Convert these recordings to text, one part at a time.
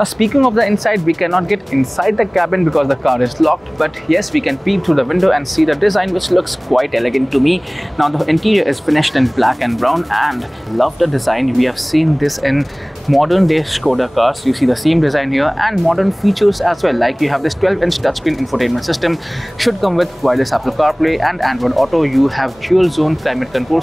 Now speaking of the inside, we cannot get inside the cabin because the car is locked. But yes, we can peep through the window and see the design which looks quite elegant to me. Now the interior is finished in black and brown and love the design. We have seen this in modern day Skoda cars. You see the same design here and modern features as well. Like you have this 12 inch touchscreen infotainment system should come with wireless Apple CarPlay and Android Auto. You have dual zone climate control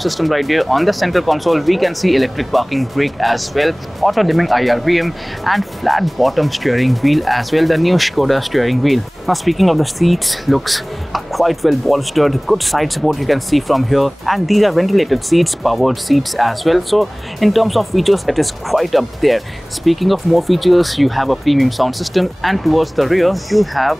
system right here. On the center console, we can see electric parking brake as well, auto dimming IRVM and flat bottom steering wheel as well, the new Skoda steering wheel. Now speaking of the seats, looks quite well bolstered, good side support you can see from here and these are ventilated seats, powered seats as well. So in terms of features, it is quite up there. Speaking of more features, you have a premium sound system and towards the rear, you have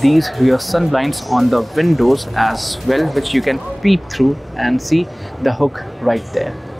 these rear sun blinds on the windows as well which you can peep through and see the hook right there